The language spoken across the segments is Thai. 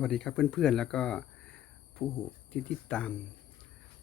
วัสดีครับเพื่อนๆ แล้วก็ผู้ที่ติดตาม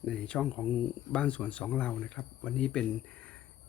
ในช่องของบ้านสวนสองเรานะครับ วันนี้เป็น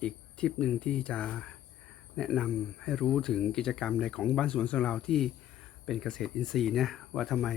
อีกทริปหนึ่งที่จะแนะนำให้รู้ถึงกิจกรรมในของบ้านสวนสองเราที่เป็นเกษตรอินทรีย์เนี่ยว่าทำไม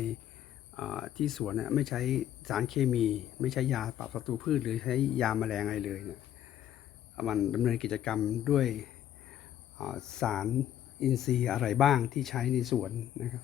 ที่สวนน่ไม่ใช้สารเคมี ไม่ใช้ยาปรับศัตรูพืช หรือใช้ยาแมลงอะไรเลยเนี่ยมันดำเนินกิจกรรมด้วยสารอินทรีย์อะไรบ้างที่ใช้ในสวนนะครับ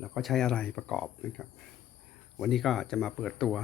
แล้วก็ใช้อะไรประกอบนะครับ วันนี้ก็จะมาเปิดตัว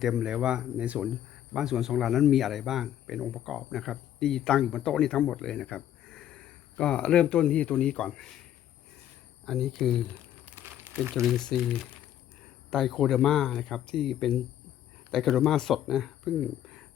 เต็มๆเลยว่าในสวนบ้านสวนสองหลังนั้นมีอะไรบ้างเป็นองค์ประกอบนะครับ ที่ตั้งอยู่บนโต๊ะนี่ทั้งหมดเลยนะครับ ก็เริ่มต้นที่ตัวนี้ก่อน อันนี้คือเป็นจุลินทรีย์ไตโคเดอร์มานะครับที่เป็นไตโคเดอร์มาสดนะเพิ่ง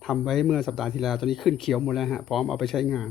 ทำไว้เมื่อสัปดาห์ที่แล้วตอนนี้ขึ้นเขียวหมดแล้วฮะพร้อมเอาไปใช้งาน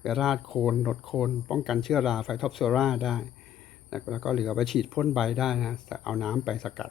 ไปราดโคนลดโคนป้องกันเชื้อราไฟท็อปโซราได้ แล้วก็เหลือไปฉีดพ่นใบได้นะเอาน้ำไปสกัด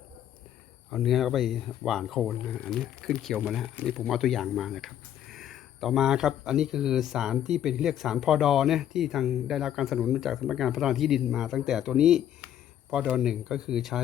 เอาเนื้อก็ไปหว่านโคนนะอันนี้ขึ้นเขียวหมาแล้วนี่ผมเอาตัวอย่างมานะครับ ต่อมาครับอันนี้คือสารที่เป็นเรียกสารพอดอเนี่ยที่ทางได้รับการสนับสนุนมาจากสำนักงานพัฒนาที่ดินมา ตั้งแต่ตัวนี้พอดอหนึ่งก็คือใช้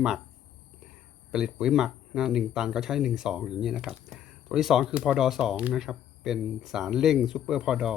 หมักผลิตปุ๋ยหมักนะหนึ่งตันก็ใช้หนึ่งสองอย่างนี้นะครับ ตัวที่สองคือพอดอสองนะครับเป็นสารเร่งซูเปอร์พอดอ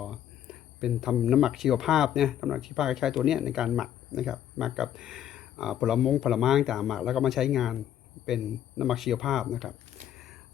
เป็นทำน้ำหมักชีวภาพเนี่ยน้ำหมักชีวภาพใช้ตัวเนี้ยในการหมัก นะครับหมักกับผลมงผลไม้ต่างๆหมักแล้วก็มาใช้งานเป็นน้ำหมักชีวภาพนะครับ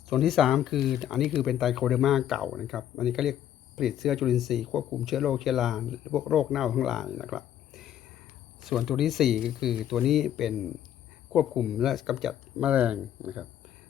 ส่วนที่ 3 คืออันนี้คือเป็นไตโคเดอร์มาเก่านะครับ อันนี้ก็เรียกผลิตเชื้อจุลินทรีย์ควบคุมเชื้อโรคเชื้อราพวกโรคเน่าทั้งหลายนะครับ ส่วนตัวที่ 4 ก็คือตัวนี้เป็นควบคุมและกำจัดแมลงนะครับ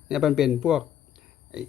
เนี่ยมันเป็นพวก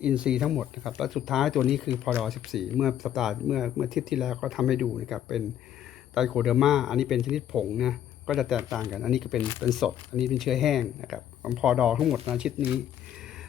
อินทรีย์ทั้งหมดนะครับ แล้วสุดท้ายตัวนี้คือพอดอ14 เมื่อสัปดาห์เมื่อเมื่ออาทิตย์ที่แล้วก็ทำให้ดูนะครับ เป็น ไตโคเดอร์มาอันนี้เป็นชนิดผงนะก็จะแตกต่างกัน อันนี้ก็เป็นเป็นสด อันนี้เป็นเชื้อแห้งนะครับของพอดอทั้งหมดนะชิดนี้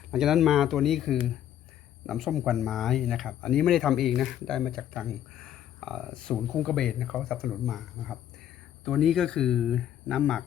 หลังจากนั้นมาตัวนี้คือน้ำส้มควันไม้นะครับ อันนี้ไม่ได้ทำเองนะ ได้มาจากทางศูนย์คุ้งกระเบนนะเขาสนับสนุนมานะครับ ตัวนี้ก็คือน้ำหมัก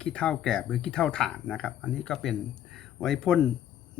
ขี้เถ้าแกบหรือขี้เถ้าถ่านนะครับ อันนี้ก็เป็นไว้พ่น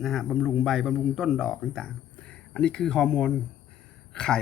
นะฮะบำรุงใบบำรุงต้นดอกต่างๆ อันนี้คือฮอร์โมนไข่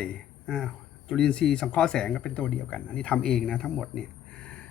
จุลินทรีย์สังเคราะห์แสงก็เป็นตัวเดียวกัน อันนี้ทำเองนะทั้งหมดเนี่ย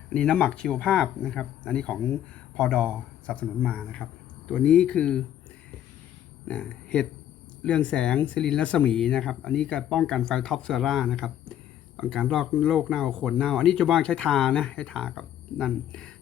อันนี้น้ำหมักชีวภาพนะครับ อันนี้ของพอดอสนับสนุนมานะครับ ตัวนี้คือเห็ดเรื่องแสงซิลินรัศมีนะครับ อันนี้ก็ป้องกันไฟท็อปเซอร่านะครับป้องกันโรคโรคเน่าโคนเน่า อันนี้จะว่างใช้ทานะใช้ทากับนั่น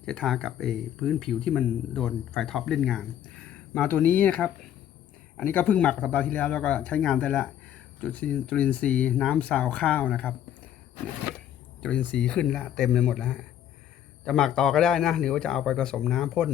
ใช้ทากับไอ้พื้นผิวที่มันโดนไฟท็อปเล่นงาน มาตัวนี้นะครับ อันนี้ก็เพิ่งหมักสัปดาห์ที่แล้วแล้วก็ใช้งานได้ละ จุลินจุลินทรีย์น้ำซาวข้าวนะครับจุลินทรีย์ขึ้นแล้วเต็มไปหมดแล้วจะหมักต่อก็ได้นะหรือว่าจะเอาไปผสมน้ำพ่น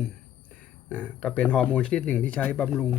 นะก็เป็นฮอร์โมนชนิดหนึ่งที่ใช้บำรุง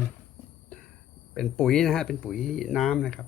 เป็นปุ๋ยนะฮะเป็นปุ๋ยน้ำนะครับ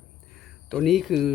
ตัวนี้คือ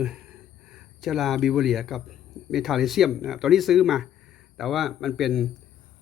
เจลาบิวเรียกับเมทาลิเซียมนะครับตัวนี้ซื้อมา แต่ว่ามันเป็น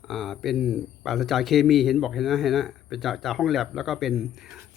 อ่าเป็นปราศจากเคมีเห็นบอกเห็นนะเห็นนะเป็นจากจากห้องแลบแล้วก็เป็น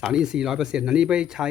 สารอินทรีย์ร้อยเปอร์เซ็นต์อันนี้ไปใช้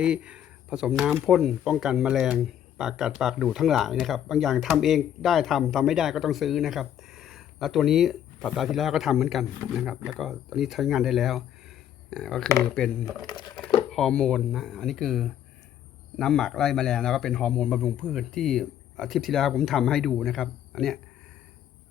สมน้ำพ่นป้องกันแมลง ปากกัดปากดูดทั้งหลายนะครับ บางอย่างทำเองได้ทำทำไม่ได้ก็ต้องซื้อนะครับ แล้วตัวนี้สัปดาห์ที่แล้วก็ทำเหมือนกันนะครับ แล้วก็ตอนนี้ใช้งานได้แล้วก็คือเป็นฮอร์โมนนะอันนี้คือน้ำหมักไล่แมลงแล้วก็เป็นฮอร์โมนบำรุงพืชที่อาทิตย์ที่แล้วผมทำให้ดูนะครับ อันเนี้ย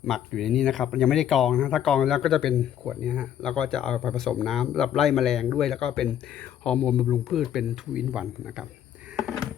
หมักอยู่ในนี้นะครับยังไม่ได้กรองนะถ้ากรองแล้วก็จะเป็นขวดนี้ฮะแล้วก็จะเอาไปผสมน้ำสำหรับไล่แมลงด้วย แล้วก็เป็นฮอร์โมนบำรุงพืชเป็นทูอินวันนะครับ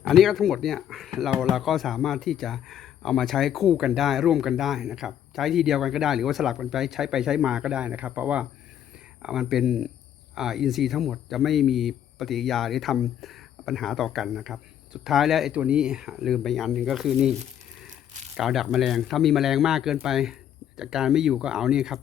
อันนี้ก็ทั้งหมดเนี่ยเราเราก็สามารถที่จะเอามาใช้คู่กันได้ร่วมกันได้นะครับ ใช้ทีเดียวกันก็ได้ หรือว่าสลับกันไปใช้ไปใช้มาก็ได้นะครับ เพราะว่ามันเป็นอ่าอินทรีย์ทั้งหมดจะไม่มีปฏิกิริยาหรือทำปัญหาต่อกันนะครับ สุดท้ายแล้วไอ้ตัวนี้ลืมไปอันหนึ่งก็คือนี่ กาวดักแมลง ถ้ามีแมลงมากเกินไปจัดการไม่อยู่ก็เอานี่ครับ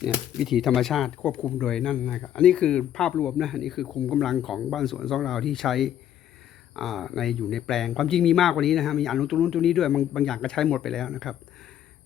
เนี่ยวิถีธรรมชาติควบคุมโดยนั่นนะครับ อันนี้คือภาพรวมนะอันนี้คือคุมกำลังของบ้านสวนซองเราที่ใช้อ่าในอยู่ในแปลงความจริงมีมากกว่านี้นะฮะมีอันนู้นตัวนู้นตัวนี้ด้วยบางบางอย่างก็ใช้หมดไปแล้วนะครับ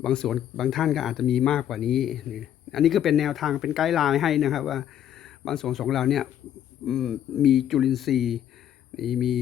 บางส่วนบางท่านก็อาจจะมีมากกว่านี้นี่อันนี้ก็เป็นแนวทางเป็นไกด์ไลน์ให้นะครับว่าบางส่วนของเราเนี่ยมีจุลินทรีย์มีมี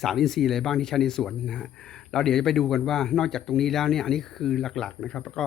สารอินทรีย์อะไรบ้างที่ใช้ในสวนนะฮะ เราเดี๋ยวจะไปดูกันว่านอกจากตรงนี้แล้วเนี่ยอันนี้คือหลักๆนะครับ แล้วก็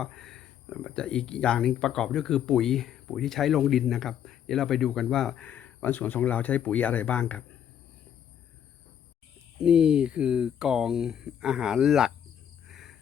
จะอีกอย่างหนึ่งประกอบด้วยคือปุ๋ยปุ๋ยที่ใช้ลงดินนะครับ เดี๋ยวเราไปดูกันว่าบางส่วนของเราใช้ปุ๋ยอะไรบ้างครับ นี่คือกองอาหารหลัก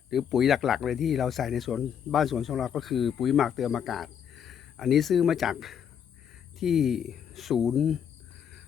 หรือปุ๋ยหลักๆเลยที่เราใส่ในสวนบ้านสวนของเราก็คือปุ๋ยหมักเติมอากาศ อันนี้ซื้อมาจากที่ศูนย์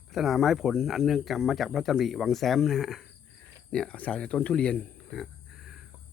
พัฒนาไม้ผลอันเนื่องกับมาจากพระจำริวังแซมนะฮะ เนี่ยใส่ในต้นทุเรียนนะ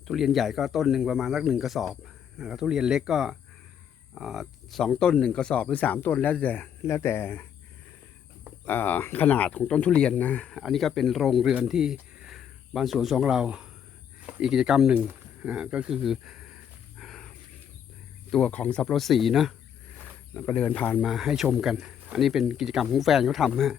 ทุเรียนใหญ่ก็ต้นหนึ่งประมาณสักหนึ่งกระสอบนะครับทุเรียนเล็กก็สองต้นหนึ่งกระสอบหรือสามต้นแล้วแต่แล้วแต่ขนาดของต้นทุเรียนนะ อันนี้ก็เป็นโรงเรือนที่บ้านสวนของเรา อีกกิจกรรมหนึ่งนะก็คือ ตัวของสับปะรดสีนะแล้วก็เดินผ่านมาให้ชมกัน อันนี้เป็นกิจกรรมของแฟนเขาทำฮะ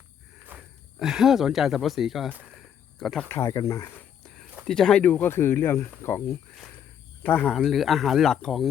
สนใจสับปะรดสีก็ ก็ทักทายกันมา ที่จะให้ดูก็คือเรื่องของทหารหรืออาหารหลักของ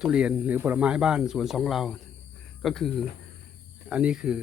ทุเรียนหรือผลไม้บ้านสวนสองเรา ก็คืออันนี้คือ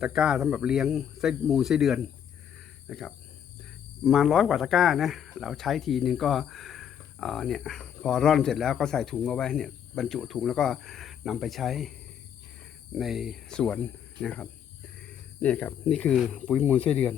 ตะกร้าสำหรับเลี้ยงไส้มูลไส้เดือนนะครับมาร้อยกว่าตะกร้านะเราใช้ทีนึงก็เนี่ยพอร่อนเสร็จแล้วก็ใส่ถุงเอาไว้เนี่ยบรรจุถุงแล้วก็นำไปใช้ในสวนนะครับเนี่ยครับนี่คือปุ๋ยมูลไส้เดือน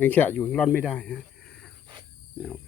ยังแฉะอยู่ยังร่อนไม่ได้ฮะเนี่ยครับ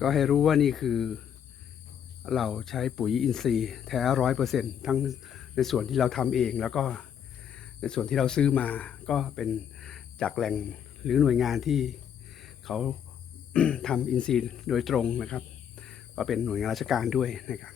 ก็ให้รู้ว่านี่คือ เราใช้ปุ๋ยอินทรีย์แท้ร้อยเปอร์เซ็นทั้งในส่วนที่เราทำเองแล้วก็ในส่วนที่เราซื้อมาก็เป็นจากแหล่งหรือหน่วยงานที่เขาทำอินทรีย์โดยตรงนะครับก็เป็นหน่วยงานราชการด้วยนะครับ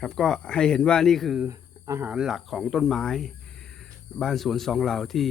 ครับก็ให้เห็นว่านี่คืออาหารหลักของต้นไม้ บ้านสวนสองเราที่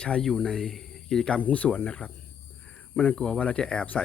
ใช้อยู่ในกิจกรรมของสวนนะครับไม่ต้องกลัวว่าเราจะแอบใส่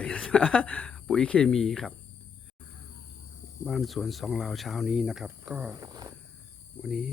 ปุ๋ยเคมีครับ บ้านสวนสองเราเช้านี้นะครับ ก็วันนี้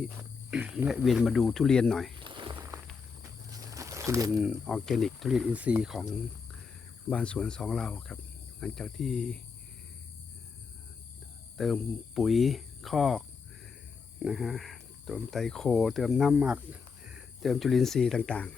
แวะเวียนมาดูทุเรียนหน่อย ทุเรียนออร์แกนิก ทุเรียนอินทรีย์ของบ้านสวนสองเราครับ หลังจากที่ เติมปุ๋ยคอกนะฮะเติมไตรโค เติมน้ำหมัก ติมจุลินทรีย์ต่าง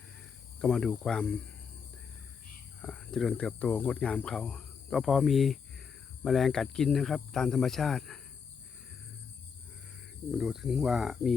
ๆ ก็มาดูความเจริญเติบโตงดงามเขา ก็พอมีแมลงกัดกินนะครับ ตามธรรมชาติ ดูถึงว่ามี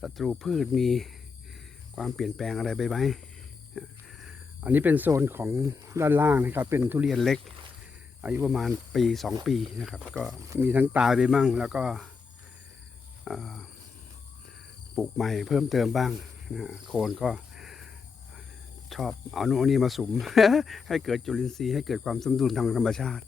ศัตรูพืชมีความเปลี่ยนแปลงอะไรไปไหมอันนี้เป็นโซนของด้านล่างนะครับ เป็นทุเรียนเล็ก อายุประมาณปีสองปีนะครับ ก็มีทั้งตายไปบ้างแล้วก็ ปลูกใหม่เพิ่มเติมบ้างโคนก็ชอบเอาโน่นนี่มาสุม ให้เกิดจุลินทรีย์ให้เกิดความสมดุลทางธรรมชาติ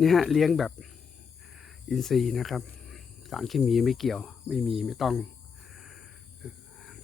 นี่ฮะเลี้ยงแบบอินทรีย์นะครับ สารเคมีไม่เกี่ยวไม่มีไม่ต้อง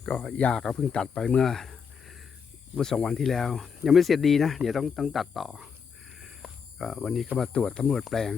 ก็ยากก็เพิ่งตัดไปเมื่อเมื่อสองวันที่แล้ว ยังไม่เสร็จดีนะ เดี๋ยวต้องต้องตัดต่อวันนี้ก็มาตรวจตำรวจแปลง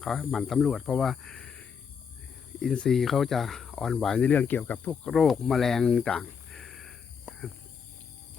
เขาหมั่นตำรวจเพราะว่า อินทรีย์เขาจะอ่อนไหวในเรื่องเกี่ยวกับพวกโรคแมลงต่าง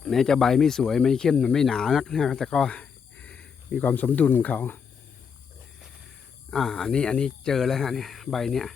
แม้จะใบไม่สวยไม่เข้มไม่หนานักนะแต่ก็มีความสมดุลของเขา อ่า อันนี้อันนี้เจอแล้วฮะเนี่ยใบเนี่ย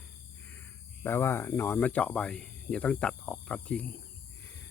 แปลว่าหนอนมาเจาะใบเดี๋ยวต้องตัดออกตัดทิ้ง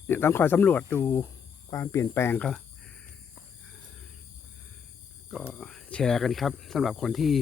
เนี่ยต้องคอยสำรวจดูความเปลี่ยนแปลงเขาก็แชร์กันครับสำหรับคนที่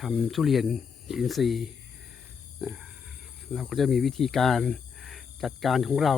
ทำทุเรียนอินทรีย์ เราก็จะมีวิธีการจัดการของเรา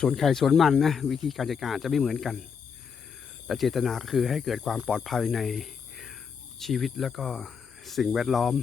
ส่วนใครส่วนมันนะ วิธีการจัดการจะไม่เหมือนกัน แต่เจตนาก็คือให้เกิดความปลอดภัยในชีวิตแล้วก็สิ่งแวดล้อม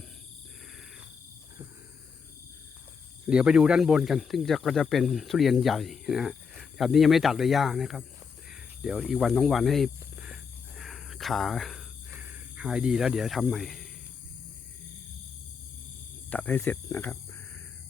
เดี๋ยวไปดูด้านบนกัน ซึ่งจะก็จะเป็นทุเรียนใหญ่นะครับนี้ยังไม่ตัดระยะนะครับ เดี๋ยวอีกวันต้องวันให้ขาหายดีแล้วเดี๋ยวทำใหม่ ตัดให้เสร็จนะครับ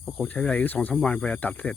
ก็คงใช้เวลาอีกสองสามวันไปจะตัดเสร็จ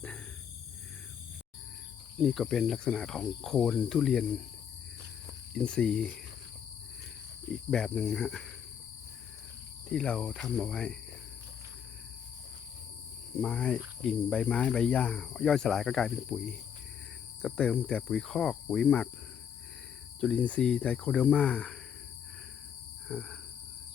นี่ก็เป็นลักษณะของโคนทุเรียนอินทรีย์อีกแบบหนึ่งฮะที่เราทำเอาไว้ ไม้กิ่งใบไม้ใบหญ้า ย่อยสลายก็กลายเป็นปุ๋ย ก็เติมแต่ปุ๋ยคอกปุ๋ยหมัก จุลินทรีย์ไตรโคเดอร์มา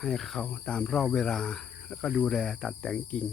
ให้เขาตามรอบเวลา แล้วก็ดูแลตัดแต่งกิ่ง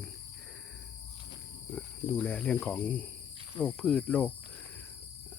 ดูแลเรื่องของโรคพืชโรค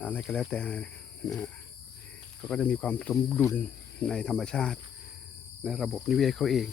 อะไรก็แล้วแต่นะเขาก็จะมีความสมดุลในธรรมชาติ ในระบบนิเวศเขาเอง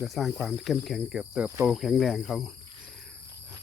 จะสร้างความเข้มแข็งเกือบเติบโตแข็งแรงเขา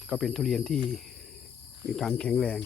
ก็เป็นทุเรียนที่มีความแข็งแรง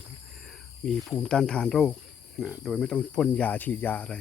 มีภูมิต้านทานโรคนะโดยไม่ต้องพ่นยาฉีดยาอะไร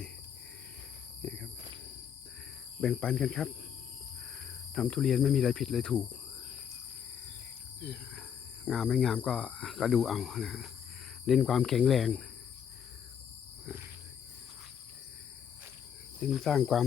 แบ่งปันกันครับทำทุเรียนไม่มีอะไรผิดเลยถูก งามไม่งามก็ก็ดูเอานะเน้นความแข็งแรงเน้นสร้างความ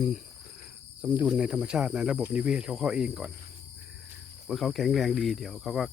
สมดุลในธรรมชาติในระบบนิเวศเขาเขาเองก่อนเมื่อเขาแข็งแรงดีเดี๋ยวเขาก็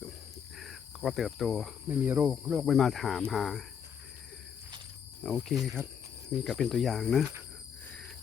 เขาก็เติบโตไม่มีโรคโรคไม่มาถามหา โอเคครับ นี่ก็เป็นตัวอย่างนะ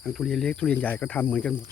ทั้งทุเรียนเล็กทุเรียนใหญ่ก็ทำเหมือนกันหมด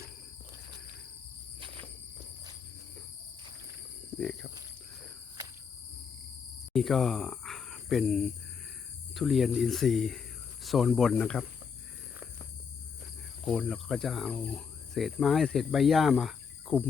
นี่ครับนี่ก็เป็นทุเรียนอินทรีย์โซนบนนะครับโคนเราก็จะเอาเศษไม้เศษใบหญ้ามาคลุม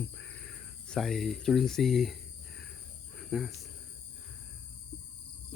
ใส่จุลินทรีย์นะ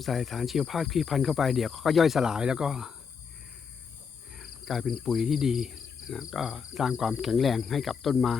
ใส่ฐานชีวภาพขี้พันเข้าไปเดี๋ยวก็ย่อยสลายแล้วก็ กลายเป็นปุ๋ยที่ดีนะก็สร้างความแข็งแรงให้กับต้นไม้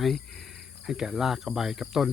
ให้แก่รากกับใบกับต้น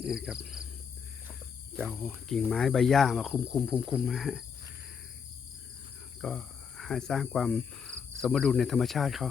เนี่ครับจะเอากิ่งไม้ใบหญ้ามาคุมคุมคุมคุมนะฮะก็ให้สร้างความสมดุลในธรรมชาติเขา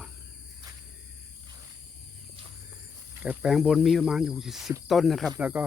แต่แปลงบนมีประมาณอยู่สิบต้นนะครับ แล้วก็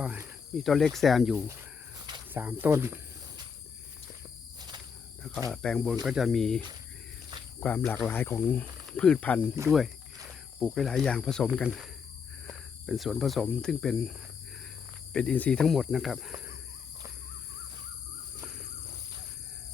มีต้นเล็กแซมอยู่สามต้น แล้วก็แปลงบนก็จะมีความหลากหลายของพืชพันธุ์ด้วย ปลูกหลายอย่างผสมกัน เป็นสวนผสมซึ่งเป็นเป็นอินทรีย์ทั้งหมดนะครับ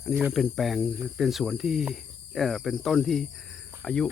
อันนี้ก็เป็นแปลงเป็นสวนที่เออเป็นต้นที่อายุ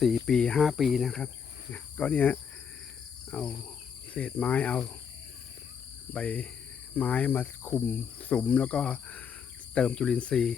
สี่ปีห้าปีนะครับ ก็เนี้ยเอา เศษไม้เอาใบไม้มาคุมสุมแล้วก็เติมจุลินทรีย์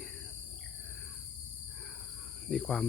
นี่ความ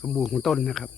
สมบูรณ์ของต้นนะครับ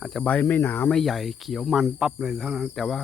อาจจะใบไม่หนาไม่ใหญ่เขียวมันปั๊บเลยเท่านั้น แต่ว่า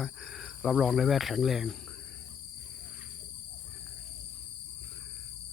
รับรองเลยว่าแข็งแรง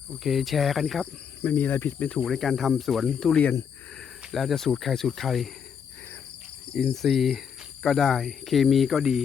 โอเคแชร์กันครับ ไม่มีอะไรผิดเป็นถูกในการทำสวนทุเรียน แล้วจะสูตรใครสูตรใคร อินทรีย์ ก็ได้ เคมีก็ดี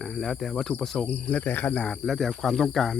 นะแล้วแต่วัตถุประสงค์ แล้วแต่ขนาดแล้วแต่ความต้องการ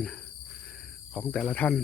ของแต่ละท่าน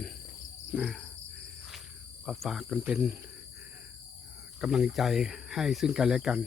นะก็ฝากกันเป็นกำลังใจให้ซึ่งกันและกัน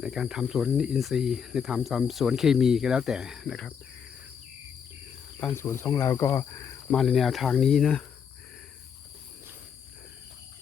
ในการทำสวนอินทรีย์ในทำทำสวนเคมีก็แล้วแต่นะครับบ้านสวนของเราก็มาในแนวทางนี้นะ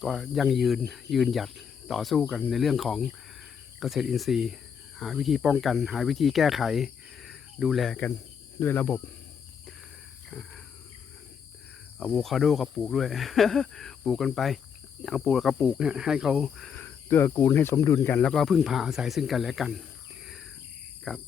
ก็ยังยืนยืนหยัดต่อสู้กันในเรื่องของ กษตรอินทรีย์ หาวิธีป้องกัน หาวิธีแก้ไขดูแลกันด้วยระบบอะโวคาโดก็ปลูกด้วย ปลูกกันไปเอางปลูกกับปลูกเนี่ยให้เขาเกื้อกูลให้สมดุลกัน แล้วก็พึ่งพาอาศัยซึ่งกันและกันครับ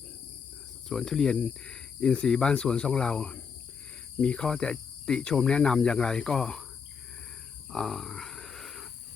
สวนทุเรียนอินทรีย์บ้านสวนของเรา มีข้อแต่ติชมแนะนำอย่างไรก็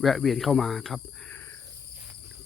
แวะเวียนเข้ามาครับ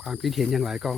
ความคิดเห็นอย่างไรก็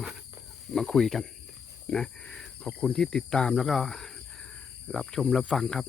มาคุยกันนะขอบคุณที่ติดตามแล้วก็รับชมรับฟังครับ